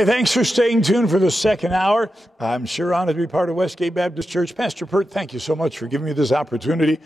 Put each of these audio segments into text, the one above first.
Hey, thanks for staying tuned for the second hour. I'm sure honored to be part of Westgate Baptist Church. Pastor Pert, thank you so much for giving me this opportunity.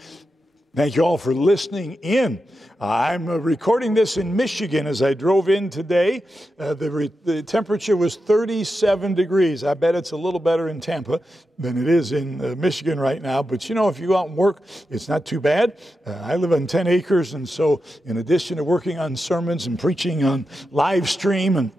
Thank you all for listening in. Uh, I'm uh, recording this in Michigan as I drove in today. Uh, the, the, temperature was 37 degrees. I bet it's a little better in Tampa than it is in uh, Michigan right now. But you know, if you go out and work, it's not too bad. Uh, I live on 10 acres, and so in addition to working on sermons and preaching on live stream and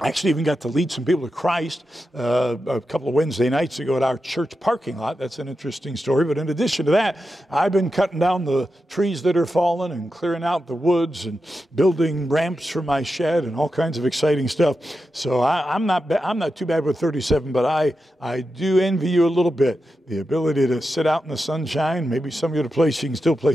actually even got to lead some people to Christ uh, a couple of Wednesday nights ago at our church parking lot. That's an interesting story. But in addition to that, I've been cutting down the trees that are fallen and clearing out the woods and building ramps for my shed and all kinds of exciting stuff. So I, am not I'm not too bad with 37, but I I do envy you a little bit the ability to sit out in the sunshine. Maybe some of you at a place you can still play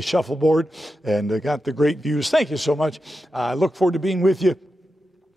shuffleboard and uh, got the great views. Thank you so much. I look forward to being with you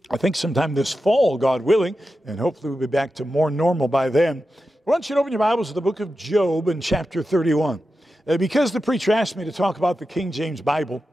I think sometime this fall, God willing, and hopefully we'll be back to more normal by then. Why don't you open your Bibles to the book of Job in chapter 31. Uh, because the preacher asked me to talk about the King James Bible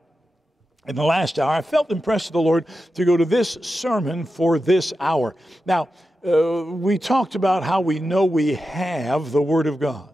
in the last hour, I felt impressed of the Lord to go to this sermon for this hour. Now, uh, we talked about how we know we have the Word of God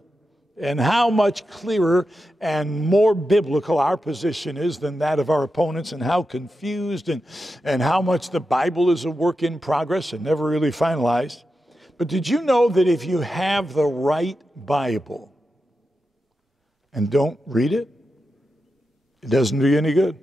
and how much clearer and more biblical our position is than that of our opponents, and how confused and, and how much the Bible is a work in progress and never really finalized. But did you know that if you have the right Bible and don't read it, it doesn't do you any good?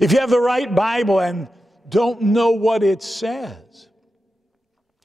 If you have the right Bible and don't know what it says,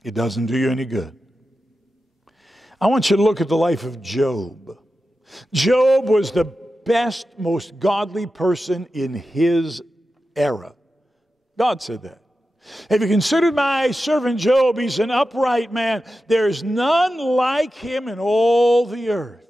it doesn't do you any good. I want you to look at the life of Job. Job was the best, most godly person in his era. God said that. Have you considered my servant Job? He's an upright man. There's none like him in all the earth.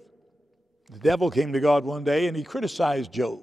The devil came to God one day and he criticized Job.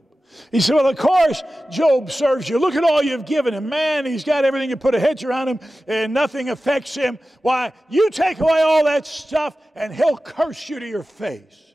He said, Well, of course, Job serves you. Look at all you've given him. Man, he's got everything. You put a hedge around him and nothing affects him. Why, you take away all that stuff and he'll curse you to your face.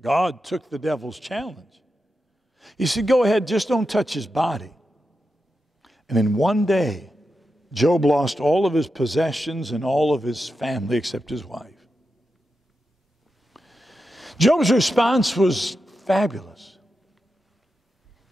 God took the devil's challenge. He said, Go ahead, just don't touch his body. And in one day, Job lost all of his possessions and all of his family except his wife. Job's response was fabulous.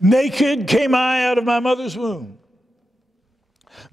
Naked came I out of my mother's womb.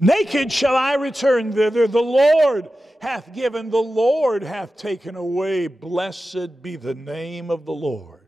Naked shall I return thither. The Lord hath given, the Lord hath taken away. Blessed be the name of the Lord.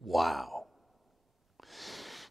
Wow.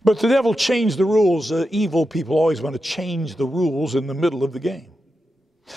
But the devil changed the rules. Uh, evil people always want to change the rules in the middle of the game.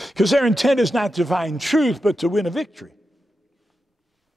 Because their intent is not to find truth, but to win a victory.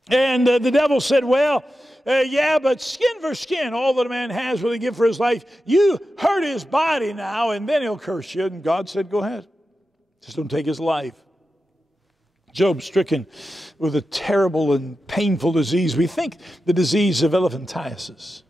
And uh, the devil said, Well, uh, yeah, but skin for skin, all that a man has will he give for his life. You hurt his body now, and then he'll curse you. And God said, Go ahead. Just don't take his life. Job stricken with a terrible and painful disease. We think the disease of elephantiasis.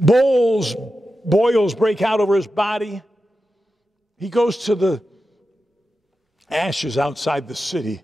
Boils, boils break out over his body. He goes to the ashes outside the city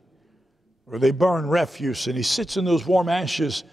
where they burn refuse, and he sits in those warm ashes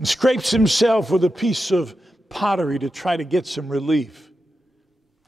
and scrapes himself with a piece of pottery to try to get some relief.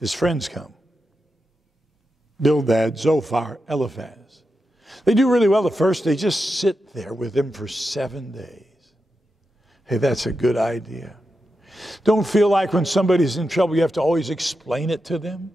His friends come Bildad, Zophar, Eliphaz. They do really well at first. They just sit there with him for seven days. Hey, that's a good idea. Don't feel like when somebody's in trouble, you have to always explain it to them.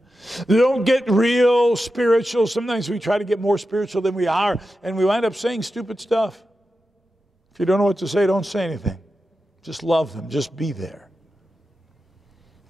They Don't get real spiritual. Sometimes we try to get more spiritual than we are, and we wind up saying stupid stuff. If you don't know what to say, don't say anything. Just love them, just be there.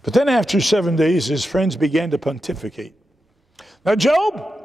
But then after seven days, his friends began to pontificate. Now, Job,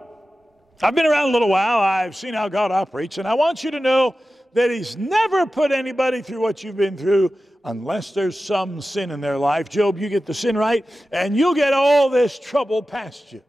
I've been around a little while. I've seen how God operates, and I want you to know that He's never put anybody through what you've been through unless there's some sin in their life. Job, you get the sin right, and you'll get all this trouble past you.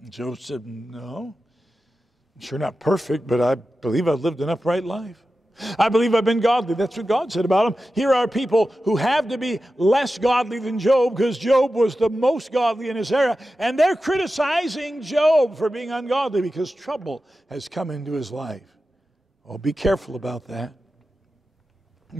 And Job said, No, I'm sure not perfect, but I believe I've lived an upright life. I believe I've been godly. That's what God said about him. Here are people who have to be less godly than Job because Job was the most godly in his era. And they're criticizing Job for being ungodly because trouble has come into his life. Oh, be careful about that.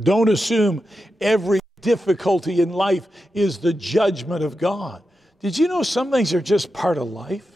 Don't assume every difficulty in life is the judgment of God. Did you know some things are just part of life?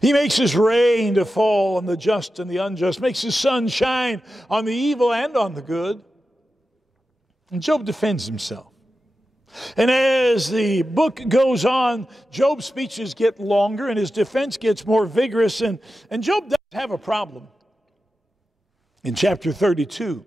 He makes his rain to fall on the just and the unjust, makes his sun shine on the evil and on the good. And Job defends himself. And as the book goes on, Job's speeches get longer and his defense gets more vigorous. And, and Job does have a problem. In chapter 32,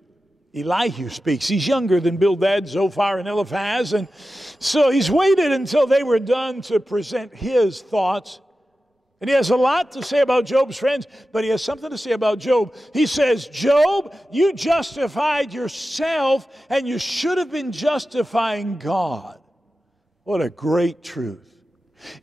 Elihu speaks. He's younger than Bildad, Zophar, and Eliphaz. And so he's waited until they were done to present his thoughts. And he has a lot to say about Job's friends, but he has something to say about Job. He says, Job, you justified yourself, and you should have been justifying God. What a great truth.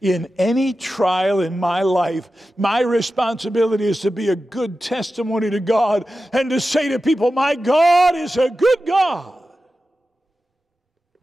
In any trial in my life, my responsibility is to be a good testimony to God and to say to people, My God is a good God.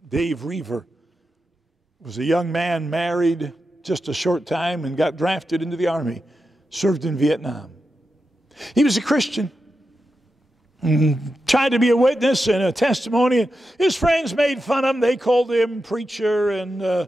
Dave Roever was a young man married just a short time and got drafted into the Army, served in Vietnam. He was a Christian, tried to be a witness and a testimony. His friends made fun of him. They called him preacher and uh,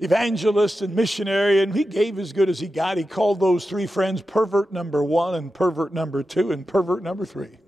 evangelist and missionary, and he gave as good as he got. He called those three friends pervert number one and pervert number two and pervert number three.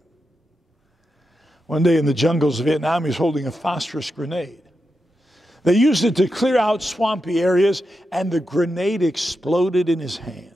One day in the jungles of Vietnam, he's holding a phosphorus grenade. They used it to clear out swampy areas, and the grenade exploded in his hand.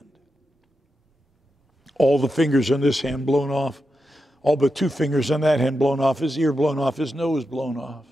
All the fingers on this hand blown off, all but two fingers on that hand blown off, his ear blown off, his nose blown off.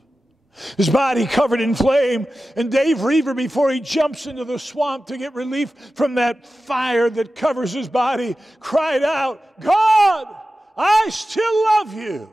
His body covered in flame, and Dave Roever, before he jumps into the swamp to get relief from that fire that covers his body, cried out, God, I still love you.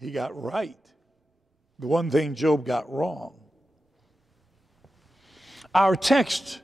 He got right the one thing Job got wrong. Our text,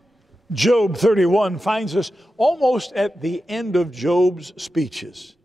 Job 31, finds us almost at the end of Job's speeches.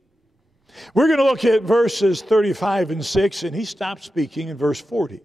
We're going to look at verses 35 and 6, and he stops speaking in verse 40.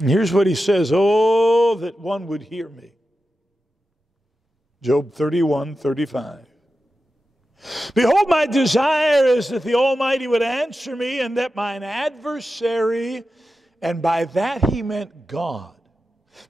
And here's what he says Oh, that one would hear me. Job 31, 35. Behold, my desire is that the Almighty would answer me and that mine adversary, and by that he meant God.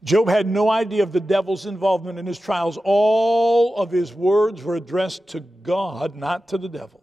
Job had no idea of the devil's involvement in his trials. All of his words were addressed to God, not to the devil.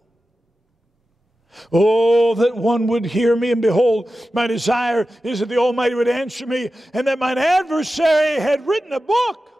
Oh, that one would hear me, and behold, my desire is that the Almighty would answer me, and that mine adversary had written a book.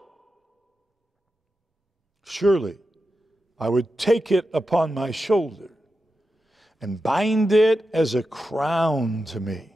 Surely I would take it upon my shoulder and bind it as a crown to me.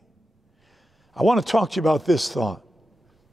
I want to talk to you about this thought.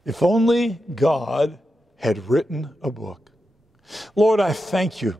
If only God had written a book. Lord, I thank you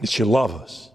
that you love us.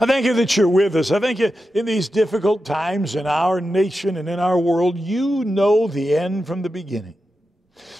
I thank you that you're with us. I thank you in these difficult times in our nation and in our world, you know the end from the beginning.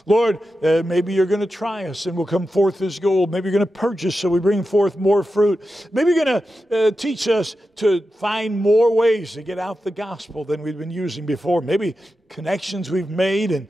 Lord, uh, maybe you're going to try us and we'll come forth as gold. Maybe you're going to purchase so we bring forth more fruit. Maybe you're going to uh, teach us to find more ways to get out the gospel than we've been using before. Maybe connections we've made and,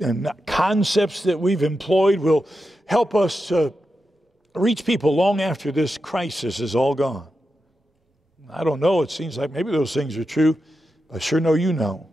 and concepts that we've employed will help us to reach people long after this crisis is all gone. I don't know. It seems like maybe those things are true. I sure know you know.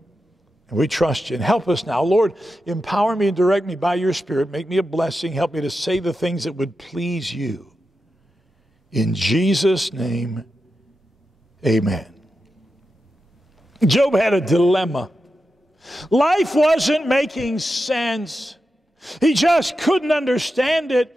And we trust you. And help us now. Lord, empower me and direct me by your Spirit. Make me a blessing. Help me to say the things that would please you. In Jesus' name, amen. Job had a dilemma. Life wasn't making sense. He just couldn't understand it.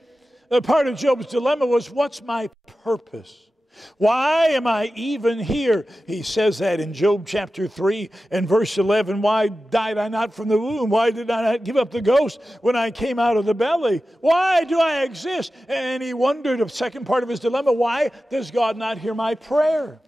A part of Job's dilemma was what's my purpose? Why am I even here? He says that in Job chapter 3 and verse 11. Why died I not from the womb? Why did I not give up the ghost when I came out of the belly? Why do I exist? And he wondered, a second part of his dilemma, why does God not hear my prayer?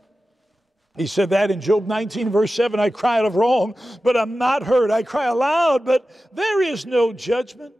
He said that in Job 19, verse 7 I cry out of wrong, but I'm not heard. I cry aloud, but there is no judgment.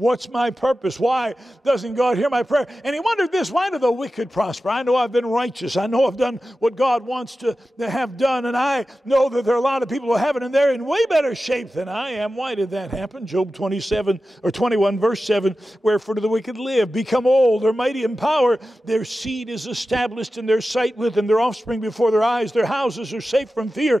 What's my purpose? Why doesn't God hear my prayer? And he wondered this why do the wicked prosper? I know I've been righteous. I know I've done what God wants to, to have done. And I know that there are a lot of people who have it and they're in way better shape than I am. Why did that happen? Job 27 or 21, verse 7 Wherefore do the wicked live, become old, are mighty in power? Their seed is established in their sight with them, their offspring before their eyes. Their houses are safe from fear.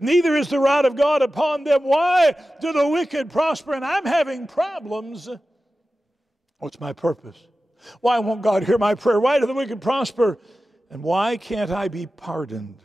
Neither is the rod of God upon them. Why do the wicked prosper? And I'm having problems What's my purpose? Why won't God hear my prayer? Why do the wicked prosper? And why can't I be pardoned?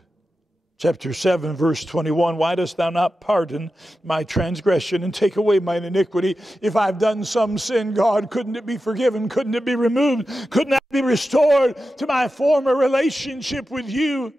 Chapter 7, verse 21 Why dost thou not pardon my transgression and take away mine iniquity? If I've done some sin, God, couldn't it be forgiven? Couldn't it be removed? Couldn't I be restored to my former relationship with you?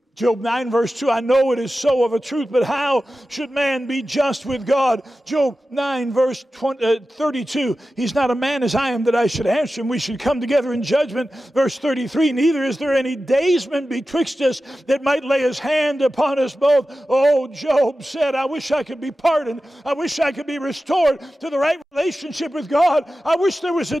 Job 9, verse 2 I know it is so of a truth, but how should man be just with God? Job 9, verse 20, uh, 32 He's not a man as I am that I should answer him. We should come together in judgment. Verse 33 Neither is there any daysman betwixt us that might lay his hand upon us both. Oh, Job said, I wish I could be pardoned. I wish I could be restored to the right relationship with God. I wish there was a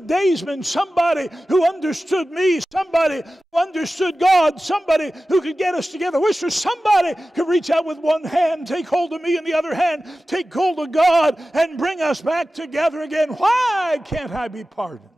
daysman, somebody who understood me, somebody who understood God, somebody who could get us together I wish there somebody could reach out with one hand, take hold of me in the other hand, take hold of God, and bring us back together again. Why can't I be pardoned?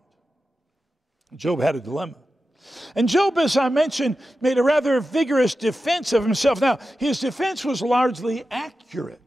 Job had a dilemma. And Job, as I mentioned, made a rather vigorous defense of himself. Now, his defense was largely accurate.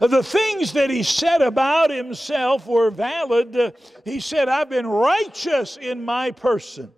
The things that he said about himself were valid. He said, I've been righteous in my person.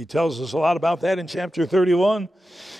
He tells us a lot about that in chapter 31.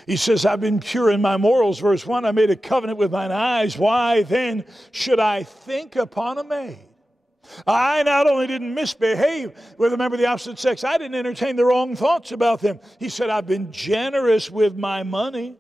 He says, I've been pure in my morals. Verse 1 I made a covenant with mine eyes. Why then should I think upon a maid? I not only didn't misbehave with a member of the opposite sex, I didn't entertain the wrong thoughts about them. He said, I've been generous with my money.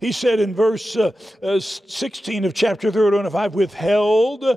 He said in verse uh, uh, 16 of chapter 31, if I've withheld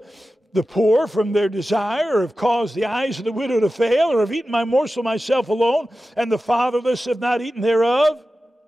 the poor from their desire, have caused the eyes of the widow to fail, or have eaten my morsel myself alone, and the fatherless have not eaten thereof.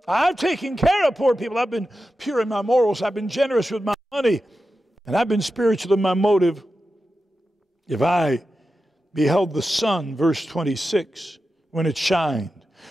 I've taken care of poor people. I've been pure in my morals. I've been generous with my money, and I've been spiritual in my motive. If I beheld the sun, verse 26, when it shined,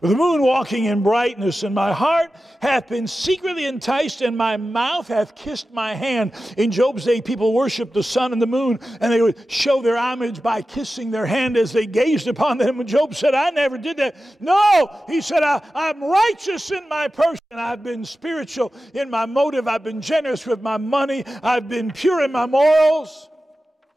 with the moon walking in brightness, and my heart hath been secretly enticed, and my mouth hath kissed my hand. In Job's day, people worshiped the sun and the moon, and they would show their homage by kissing their hand as they gazed upon them. And Job said, I never did that. No, he said, I, I'm righteous in my person. I've been spiritual in my motive. I've been generous with my money. I've been pure in my morals.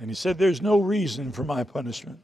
And he said, There's no reason for my punishment.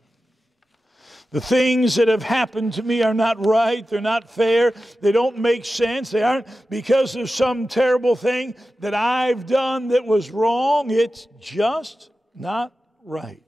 The things that have happened to me are not right. They're not fair. They don't make sense. They aren't because of some terrible thing that I've done that was wrong. It's just not right.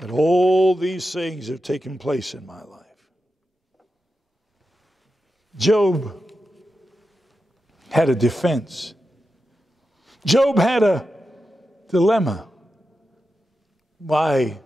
But all these things have taken place in my life. Job had a defense. Job had a dilemma. Why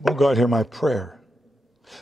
Won't God hear my prayer?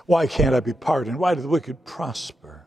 Why can't I be pardoned? Why do the wicked prosper?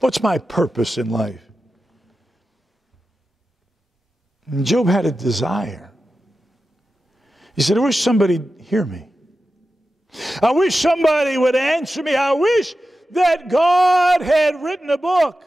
What's my purpose in life? And Job had a desire. He said, I wish somebody'd hear me. I wish somebody would answer me. I wish that God had written a book.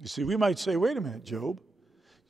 You see, we might say, wait a minute, Job.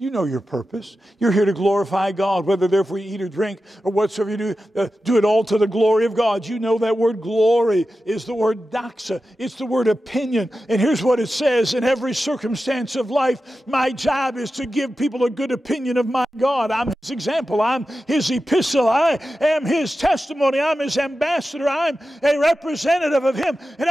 You know your purpose. You're here to glorify God, whether therefore you eat or drink or whatsoever you do, uh, do it all to the glory of God. You know that word glory is the word doxa, it's the word opinion. And here's what it says in every circumstance of life my job is to give people a good opinion of my God. I'm his example, I'm his epistle, I am his testimony, I'm his ambassador, I'm a representative of him, and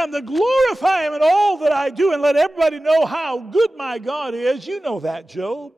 I'm to glorify him in all that I do and let everybody know how good my God is. You know that, Job.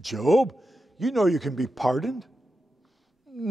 Job, you know you can be pardoned.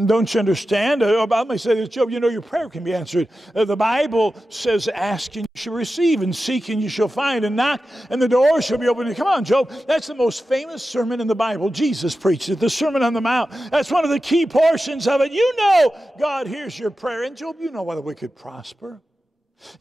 Don't you understand? Uh, I may say this, Job, you know your prayer can be answered. Uh, the Bible says, ask and you shall receive, and seek and you shall find, and knock and the door shall be opened. Come on, Job. That's the most famous sermon in the Bible. Jesus preached it, the Sermon on the Mount. That's one of the key portions of it. You know God hears your prayer. And Job, you know why the wicked prosper.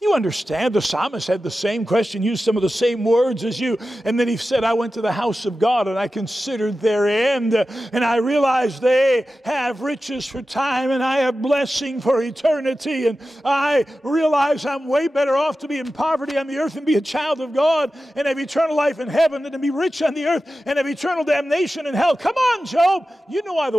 You understand, the psalmist had the same question, used some of the same words as you. And then he said, I went to the house of God and I considered their end. And I realized they have riches for time and I have blessing for eternity. And I realize I'm way better off to be in poverty on the earth and be a child of God and have eternal life in heaven than to be rich on the earth and have eternal damnation in hell. Come on, Job. You know why the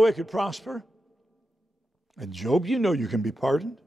wicked prosper. And Job, you know you can be pardoned.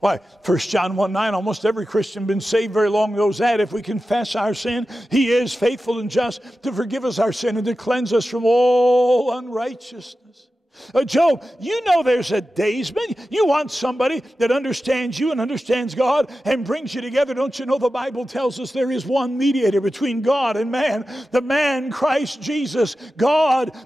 Why, 1 John 1 9, almost every Christian been saved very long knows that. If we confess our sin, he is faithful and just to forgive us our sin and to cleanse us from all unrighteousness. Uh, Job, you know there's a daysman. You want somebody that understands you and understands God and brings you together. Don't you know the Bible tells us there is one mediator between God and man, the man Christ Jesus. God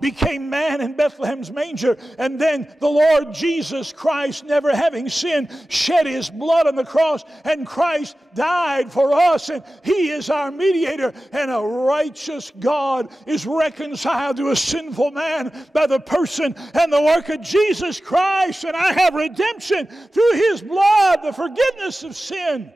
became man in Bethlehem's manger, and then the Lord Jesus Christ, never having sinned, shed his blood on the cross, and Christ died for us, and he is our mediator. And a righteous God is reconciled to a sinful man by the person and the work of Jesus Christ, and I have redemption through his blood, the forgiveness of sin.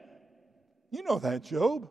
You know that, Job.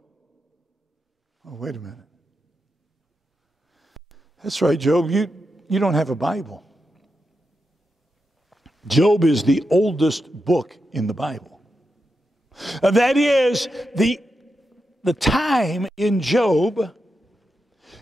Oh, wait a minute. That's right, Job. You, you don't have a Bible. Job is the oldest book in the Bible. Uh, that is, the, the time in Job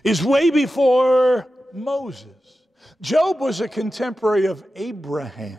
is way before Moses. Job was a contemporary of Abraham.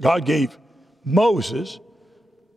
God gave Moses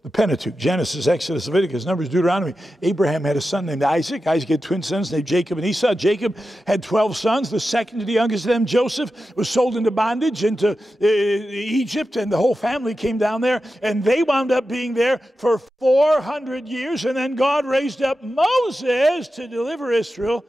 the Pentateuch Genesis, Exodus, Leviticus, Numbers, Deuteronomy. Abraham had a son named Isaac. Isaac had twin sons named Jacob and Esau. Jacob had 12 sons. The second to the youngest of them, Joseph, was sold into bondage into uh, Egypt, and the whole family came down there. And they wound up being there for 400 years. And then God raised up Moses to deliver Israel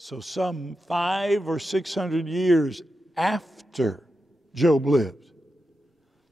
so, some five or six hundred years after Job lived,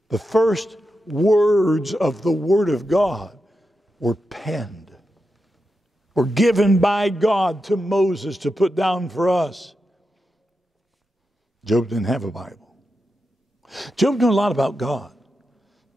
the first words of the Word of God were penned, were given by God to Moses to put down for us. Job didn't have a Bible. Job knew a lot about God.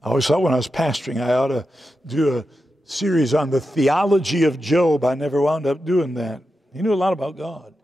I always thought when I was pastoring, I ought to do a series on the theology of Job. I never wound up doing that. He knew a lot about God.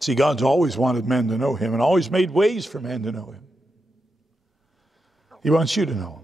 See, God's always wanted men to know Him and always made ways for men to know Him. He wants you to know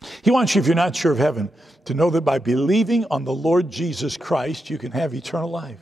Him. He wants you, if you're not sure of heaven, to know that by believing on the Lord Jesus Christ, you can have eternal life.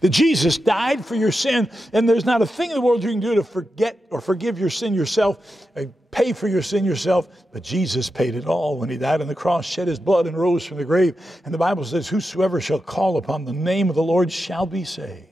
That Jesus died for your sin, and there's not a thing in the world you can do to forget or forgive your sin yourself, pay for your sin yourself. But Jesus paid it all when He died on the cross, shed His blood, and rose from the grave. And the Bible says, Whosoever shall call upon the name of the Lord shall be saved.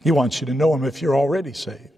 He wants you to know Him if you're already saved.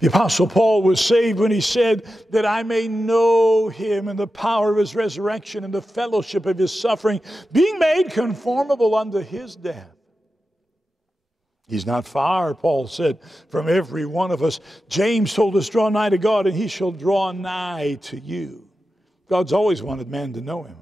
The Apostle Paul was saved when he said, That I may know him and the power of his resurrection and the fellowship of his suffering, being made conformable unto his death. He's not far, Paul said, from every one of us. James told us, Draw nigh to God, and he shall draw nigh to you. God's always wanted man to know him.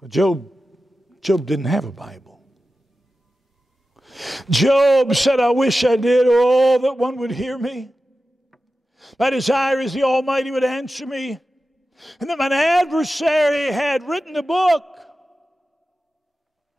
But Job, Job didn't have a Bible. Job said, I wish I did, all that one would hear me. My desire is the Almighty would answer me, and that my adversary had written a book.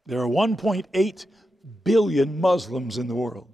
There are 1.8 billion Muslims in the world.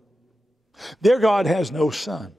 Their God has no son.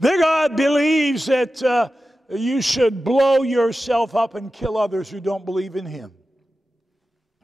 Their God believes that uh, you should blow yourself up and kill others who don't believe in Him.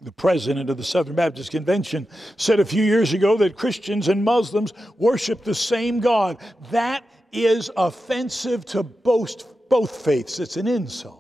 The president of the Southern Baptist Convention said a few years ago that Christians and Muslims worship the same God. That is offensive to both, both faiths. It's an insult.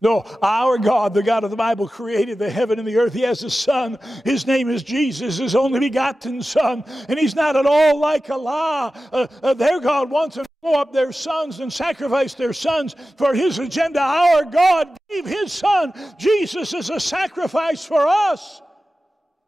No, our God, the God of the Bible, created the heaven and the earth. He has a son. His name is Jesus, his only begotten son. And he's not at all like Allah. Uh, uh, their God wants to blow up their sons and sacrifice their sons for his agenda. Our God gave his son, Jesus, as a sacrifice for us.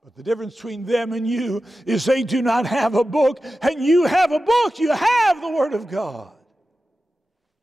But the difference between them and you is they do not have a book, and you have a book. You have the Word of God.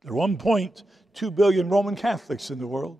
At one are 1.2 billion Roman Catholics in the world.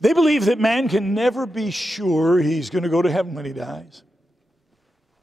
They believe that man can never be sure he's going to go to heaven when he dies.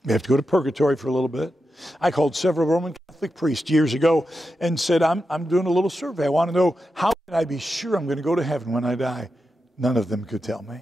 You have to go to purgatory for a little bit. I called several Roman Catholic priests years ago and said, I'm, I'm doing a little survey. I want to know how can I be sure I'm going to go to heaven when I die? None of them could tell me.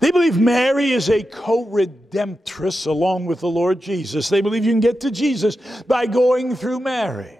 They believe Mary is a co redemptress along with the Lord Jesus. They believe you can get to Jesus by going through Mary.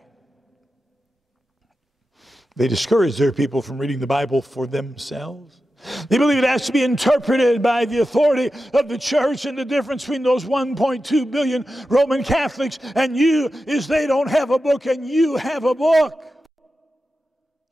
They discourage their people from reading the Bible for themselves. They believe it has to be interpreted by the authority of the church, and the difference between those 1.2 billion Roman Catholics and you is they don't have a book and you have a book.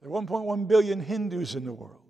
There are 1.1 billion Hindus in the world.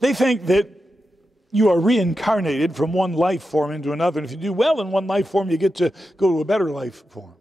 They think that you are reincarnated from one life form into another, and if you do well in one life form, you get to go to a better life form.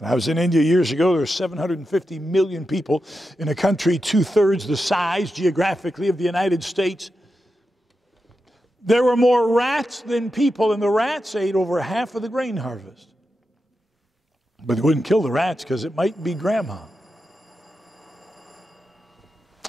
When I was in India years ago, there were 750 million people in a country two thirds the size geographically of the United States. There were more rats than people, and the rats ate over half of the grain harvest. But they wouldn't kill the rats because it might be grandma.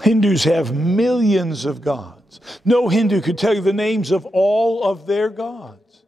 Hindus have millions of gods. No Hindu could tell you the names of all of their gods.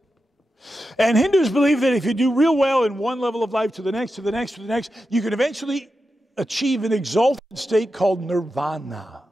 And Hindus believe that if you do real well in one level of life to the next, to the next, to the next, you can eventually achieve an exalted state called nirvana.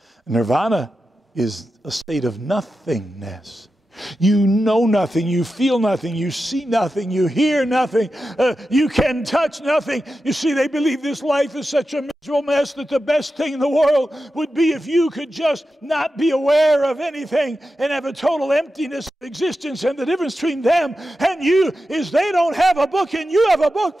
Nirvana is a state of nothingness. You know nothing, you feel nothing, you see nothing, you hear nothing, uh, you can touch nothing. You see, they believe this life is such a miserable mess that the best thing in the world would be if you could just not be aware of anything and have a total emptiness of existence. And the difference between them and you is they don't have a book and you have a book.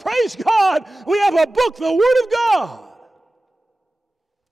Praise God, we have a book, the Word of God.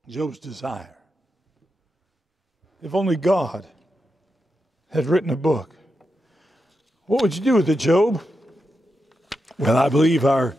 Job's desire. If only God had written a book. What would you do with it, Job? Well, I believe our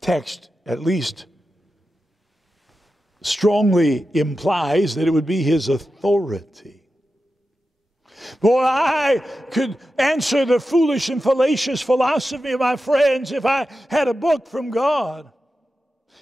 text at least strongly implies that it would be his authority. Boy, I could answer the foolish and fallacious philosophy of my friends if I had a book from God.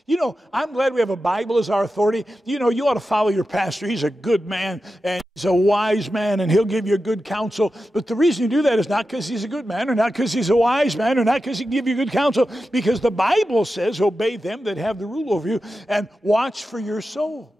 You know, I'm glad we have a Bible as our authority. You know, you ought to follow your pastor. He's a good man and he's a wise man and he'll give you good counsel. But the reason you do that is not because he's a good man or not because he's a wise man or not because he can give you good counsel, because the Bible says, obey them that have the rule over you and watch for your soul.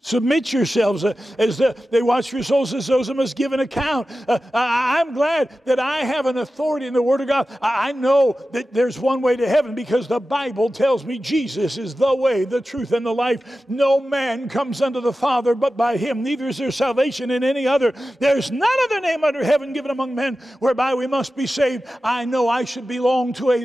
Submit yourselves uh, as the, they watch your souls as those that must give an account. Uh, I, am glad that I have an authority in the Word of God. I, I, know that there's one way to heaven because the Bible tells me Jesus is the way, the truth, and the life. No man comes unto the Father but by Him. Neither is there salvation in any other. There's none other name under heaven given among men whereby we must be saved. I know I should belong to a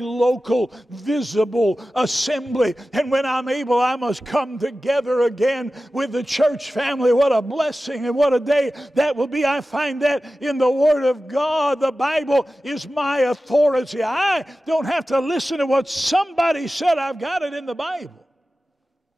local, visible assembly. And when I'm able, I must come together again with the church family. What a blessing and what a day that will be. I find that in the Word of God. The Bible is my authority. I don't have to listen to what somebody said, I've got it in the Bible.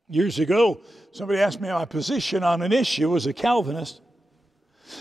Years ago, somebody asked me my position on an issue as a Calvinist.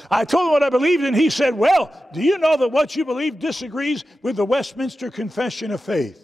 I told him what I believed, and he said, Well, do you know that what you believe disagrees with the Westminster Confession of Faith?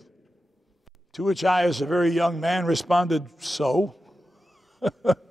To which I, as a very young man, responded, So?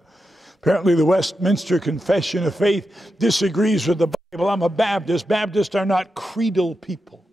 Apparently, the Westminster Confession of Faith disagrees with the Bible. I'm a Baptist. Baptists are not creedal people.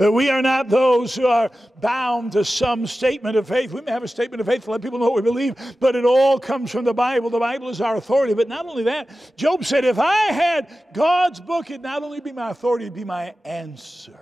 Uh, we are not those who are bound to some statement of faith. We may have a statement of faith to let people know what we believe, but it all comes from the Bible. The Bible is our authority. But not only that, Job said, if I had God's book, it'd not only be my authority, it'd be my answer.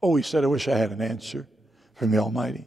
Oh, he said, I wish I had an answer from the Almighty.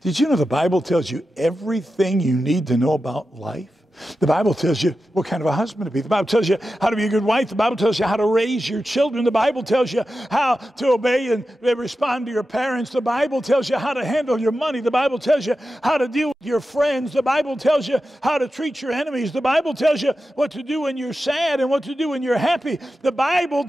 Did you know the Bible tells you everything you need to know about life? The Bible tells you what kind of a husband to be. The Bible tells you how to be a good wife. The Bible tells you how to raise your children. The Bible tells you how to obey and respond to your parents. The Bible tells you how to handle your money. The Bible tells you how to deal with your friends. The Bible tells you how to treat your enemies. The Bible tells you what to do when you're sad and what to do when you're happy. The Bible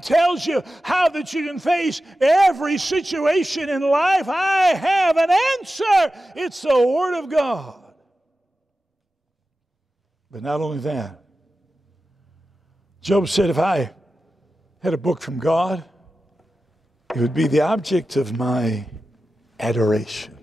tells you how that you can face every situation in life. I have an answer. It's the Word of God. But not only that, Job said, if I had a book from God, it would be the object of my adoration.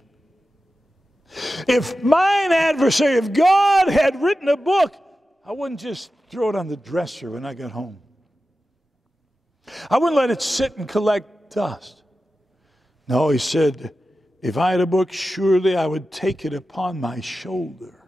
If mine adversary, if God had written a book, I wouldn't just throw it on the dresser when I got home. I wouldn't let it sit and collect dust. No, he said, if I had a book, surely I would take it upon my shoulder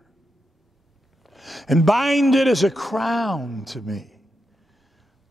and bind it as a crown to me.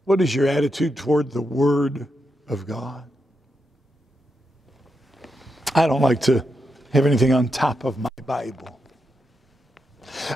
What is your attitude toward the Word of God? I don't like to have anything on top of my Bible.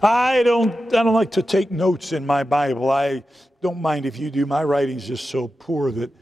I don't, I don't like to take notes in my Bible. I don't mind if you do. My writing's just so poor that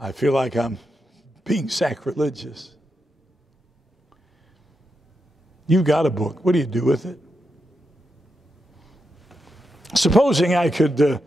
I feel like I'm being sacrilegious. You've got a book. What do you do with it? Supposing I could uh,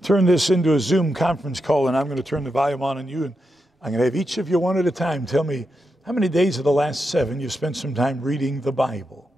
turn this into a Zoom conference call and I'm going to turn the volume on on you and I'm going to have each of you one at a time tell me how many days of the last seven you spent some time reading the Bible.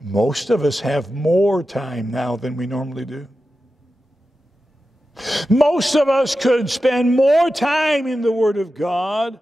Most of us have more time now than we normally do. Most of us could spend more time in the Word of God.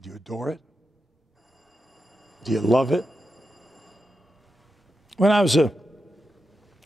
Do you adore it? Do you love it? When I was a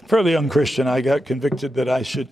fairly young Christian, I got convicted that I should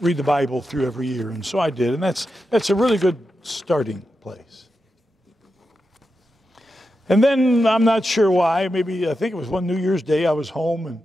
read the Bible through every year, and so I did, and that's, that's a really good starting place. And then I'm not sure why, maybe I think it was one New Year's Day, I was home and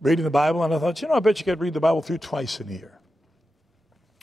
reading the Bible, and I thought, you know, I bet you could read the Bible through twice in a year.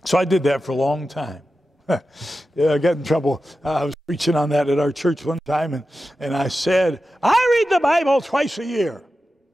So I did that for a long time. yeah, I got in trouble. I was preaching on that at our church one time, and, and I said, I read the Bible twice a year.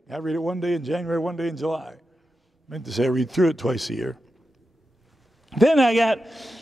I read it one day in January, one day in July. I meant to say I read through it twice a year. Then I got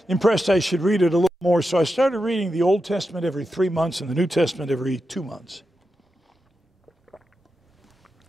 impressed I should read it a little more, so I started reading the Old Testament every three months and the New Testament every two months.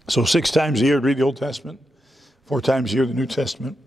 So six times a year I'd read the Old Testament, four times a year the New Testament.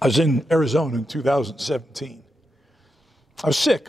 I was in Arizona in 2017. I was sick.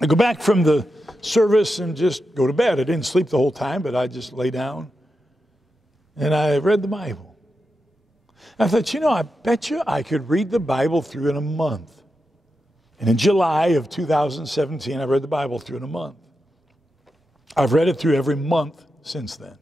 I go back from the service and just go to bed. I didn't sleep the whole time, but I just lay down and I read the Bible. I thought, you know, I bet you I could read the Bible through in a month. And in July of 2017, I read the Bible through in a month. I've read it through every month since then.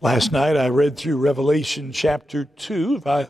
Last night I read through Revelation chapter 2. I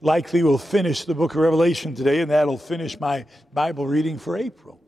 likely will finish the book of Revelation today, and that'll finish my Bible reading for April.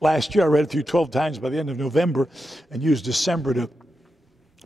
Last year I read it through 12 times by the end of November and used December to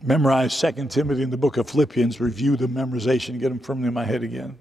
memorize 2 Timothy and the book of Philippians, review the memorization, get them firmly in my head again.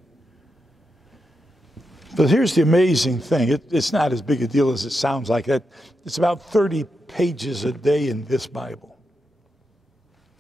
But here's the amazing thing it, it's not as big a deal as it sounds like. That It's about 30 pages a day in this Bible.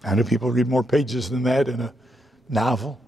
I know people read more pages than that in a novel,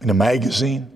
in a magazine,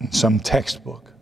in some textbook.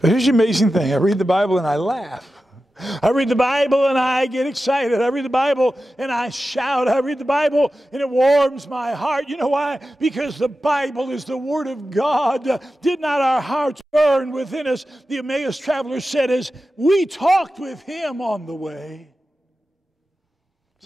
But here's the amazing thing I read the Bible and I laugh. I read the Bible and I get excited. I read the Bible and I shout. I read the Bible and it warms my heart. You know why? Because the Bible is the Word of God. Did not our hearts burn within us? The Emmaus traveler said as we talked with him on the way.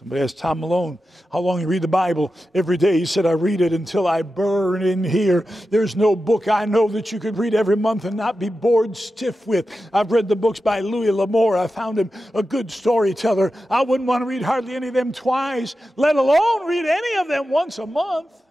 Somebody asked Tom Malone how long you read the Bible every day. He said, I read it until I burn in here. There's no book I know that you could read every month and not be bored stiff with. I've read the books by Louis L'Amour. I found him a good storyteller. I wouldn't want to read hardly any of them twice, let alone read any of them once a month.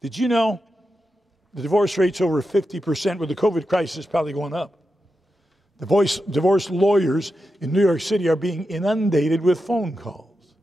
Did you know the divorce rate's over 50% with the COVID crisis probably going up? Divorce, divorce lawyers in New York City are being inundated with phone calls.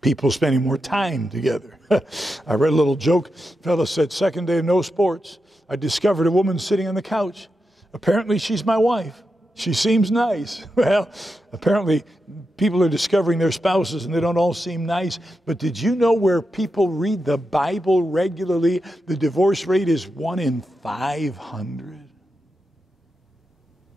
People spending more time together. I read a little joke. Fellow said, second day of no sports. I discovered a woman sitting on the couch. Apparently, she's my wife. She seems nice. Well, apparently, people are discovering their spouses and they don't all seem nice. But did you know where people read the Bible regularly, the divorce rate is one in 500?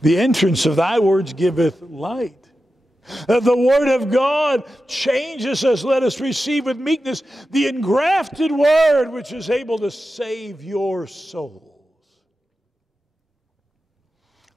The entrance of thy words giveth light. Uh, the word of God changes us. Let us receive with meekness the engrafted word which is able to save your souls.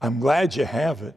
I'm glad you have it.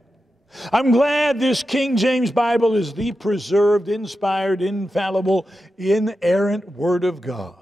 I'm glad this King James Bible is the preserved, inspired, infallible, inerrant Word of God.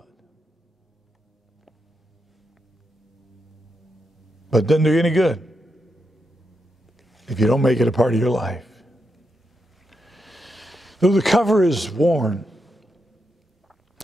But doesn't do you any good if you don't make it a part of your life. Though the cover is worn,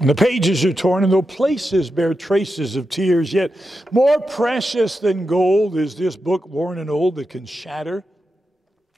And the pages are torn, and though places bear traces of tears, yet more precious than gold is this book, worn and old, that can shatter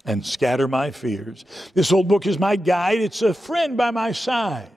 and scatter my fears. This old book is my guide, it's a friend by my side.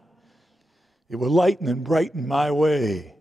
It will lighten and brighten my way.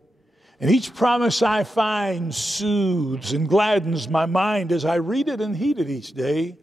And each promise I find soothes and gladdens my mind as I read it and heed it each day.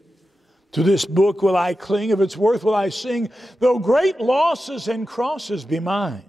To this book will I cling, of its worth will I sing, though great losses and crosses be mine.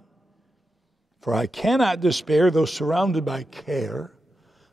For I cannot despair, though surrounded by care,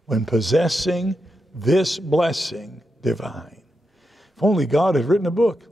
when possessing this blessing divine. If only God had written a book.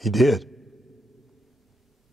He did.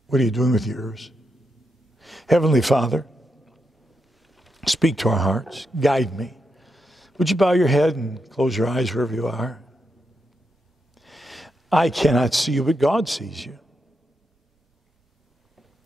What are you doing with yours? Heavenly Father, speak to our hearts. Guide me. Would you bow your head and close your eyes wherever you are? I cannot see you, but God sees you.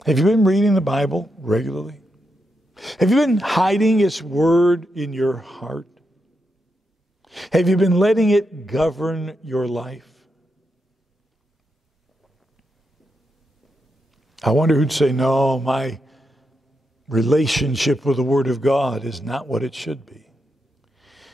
Have you been reading the Bible regularly? Have you been hiding its word in your heart? Have you been letting it govern your life? I wonder who'd say, No, my relationship with the Word of God is not what it should be.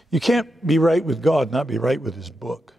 You can't be right with God, not be right with His book.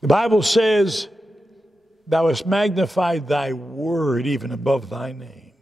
The Bible says, Thou hast magnified thy word even above thy name.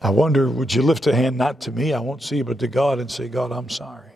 I wonder, would you lift a hand not to me, I won't see, but to God and say, God, I'm sorry.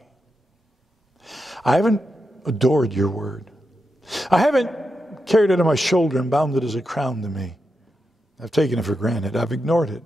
I haven't adored your word. I haven't carried it on my shoulder and bound it as a crown to me. I've taken it for granted. I've ignored it.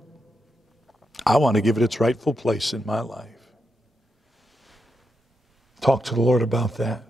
I want to give it its rightful place in my life. Talk to the Lord about that.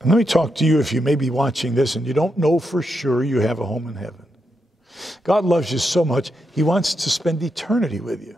And let me talk to you if you may be watching this and you don't know for sure you have a home in heaven. God loves you so much, He wants to spend eternity with you.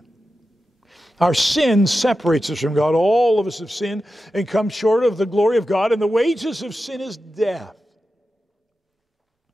Our sin separates us from God. All of us have sinned and come short of the glory of God, and the wages of sin is death.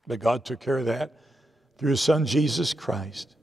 But God took care of that through His Son, Jesus Christ.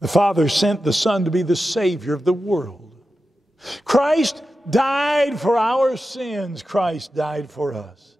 The Father sent the Son to be the Savior of the world. Christ died for our sins. Christ died for us.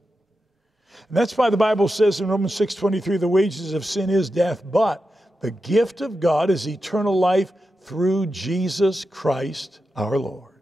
And that's why the Bible says in Romans 6:23 the wages of sin is death, but the gift of God is eternal life through Jesus Christ our Lord.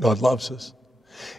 God loves us.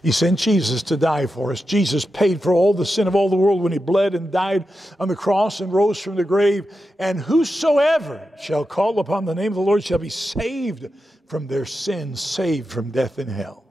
He sent Jesus to die for us. Jesus paid for all the sin of all the world when he bled and died on the cross and rose from the grave. And whosoever shall call upon the name of the Lord shall be saved from their sins, saved from death and hell.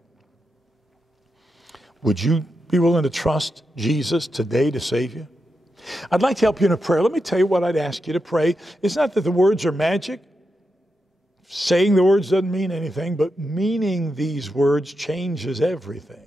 Would you be willing to trust Jesus today to save you? I'd like to help you in a prayer. Let me tell you what I'd ask you to pray. It's not that the words are magic. Saying the words doesn't mean anything, but meaning these words changes everything.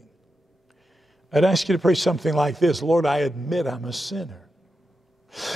I'd ask you to pray something like this Lord, I admit I'm a sinner.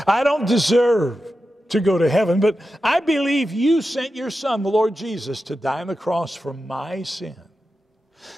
I don't deserve to go to heaven, but I believe you sent your Son, the Lord Jesus, to die on the cross for my sin.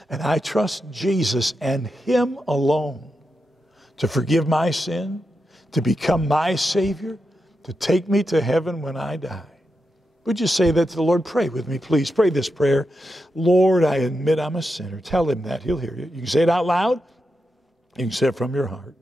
And I trust Jesus and Him alone to forgive my sin, to become my Savior, to take me to heaven when I die. Would you say that to the Lord? Pray with me, please. Pray this prayer. Lord, I admit I'm a sinner. Tell him that. He'll hear you. You can say it out loud. You can say it from your heart.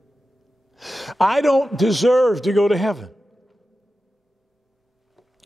I don't deserve to go to heaven.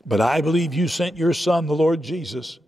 But I believe you sent your son, the Lord Jesus,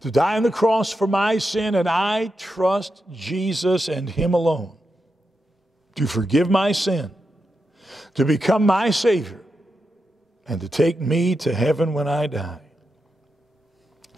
to die on the cross for my sin, and I trust Jesus and him alone to forgive my sin, to become my Savior, and to take me to heaven when I die.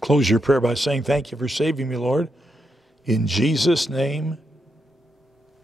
Close your prayer by saying, Thank you for saving me, Lord. In Jesus' name,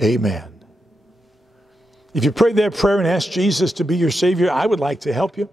amen. If you prayed that prayer and asked Jesus to be your Savior, I would like to help you.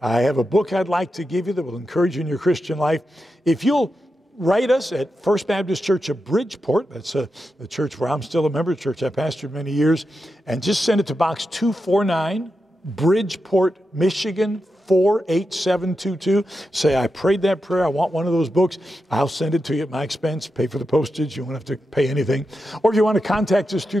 I have a book I'd like to give you that will encourage you in your Christian life. If you'll write us at First Baptist Church of Bridgeport, that's a, a church where I'm still a member, church I pastored many years, and just send it to Box 249 Bridgeport, Michigan 48722. Say, I prayed that prayer. I want one of those books. I'll send it to you at my expense, pay for the postage. You won't have to pay anything. Or if you want to contact us through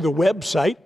the website,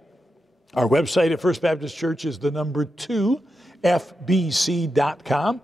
our website at First Baptist Church is the number two, fbc.com.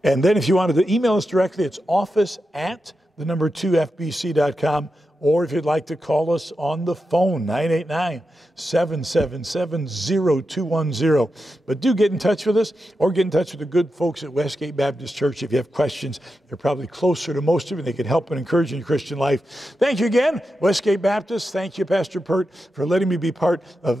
And then if you wanted to email us directly, it's office at the number two, fbc.com or if you'd like to call us on the phone, 989 777 0210. But do get in touch with us or get in touch with the good folks at Westgate Baptist Church if you have questions. They're probably closer to most of you. They can help and encourage you in your Christian life. Thank you again, Westgate Baptist. Thank you, Pastor Pert, for letting me be part of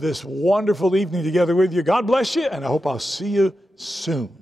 this wonderful evening together with you. God bless you, and I hope I'll see you soon.